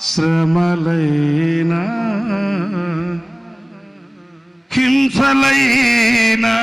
శ్రమలైనా హింసలైనా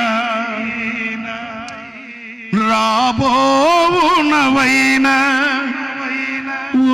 రాబోవునవైనా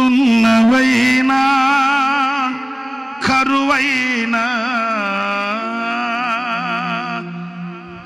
ఉన్నవైనా కరువైనా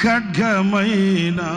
ఖడ్గమైనా.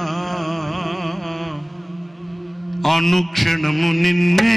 అనుక్షణము నిన్నే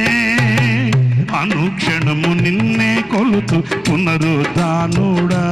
అనుక్షణము నిన్నే కొలుతు పునరుద్ధానుడా.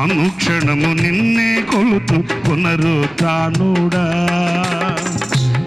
అనుక్షణము నిన్నే కొలుతు పునరుద్ధానుడా.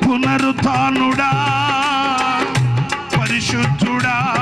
పునరుద్ధానుడా పరిశుద్ధుడా.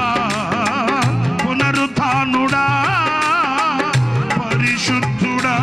పునరుద్ధానుడా పరిశుద్ధుడా.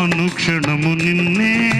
అనుక్షణము నిన్నే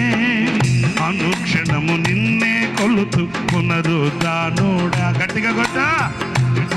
క్షణము నిన్నే కొలుతు పునరుద్ధానుడా. గట్టిగా కొట్ట.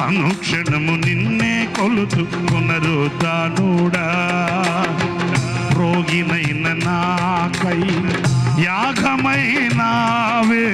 అనుక్షణము నిన్నే కొలుతు పునరుద్ధానుడా. రోగినైన నాకై యాగమైనావే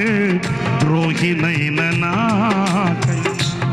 రోగినైన నాకై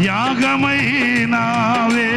యాగమైనావే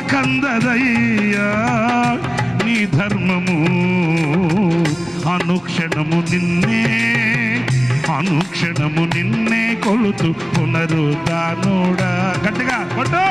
ఊహ కందదయ్యా నీ ధర్మము అనుక్షణము నిన్నే అనుక్షణము నిన్నే కొలుతు పునరుతానుడా గట్టిగా కొట్టు.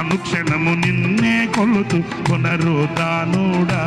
అనుక్షణము నిన్నే కొలుతు పునరుతానుడా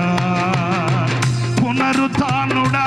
పునరుతానుడా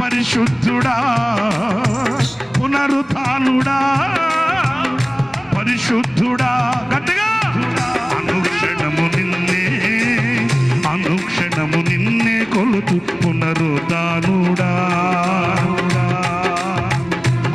పరిశుద్ధుడా పునరుతానుడా పరిశుద్ధ కొలుతు పునరుదానుడా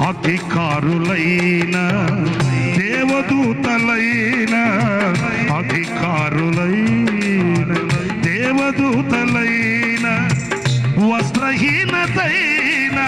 అధికారులైన దేవదూతలైన అధికారులైన దేవదూతలైన వస్త్రహీనతైన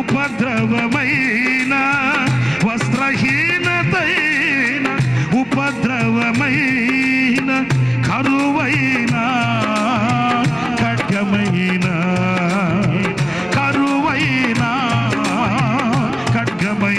ఉపద్రవమైన వస్త్రహీన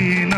team.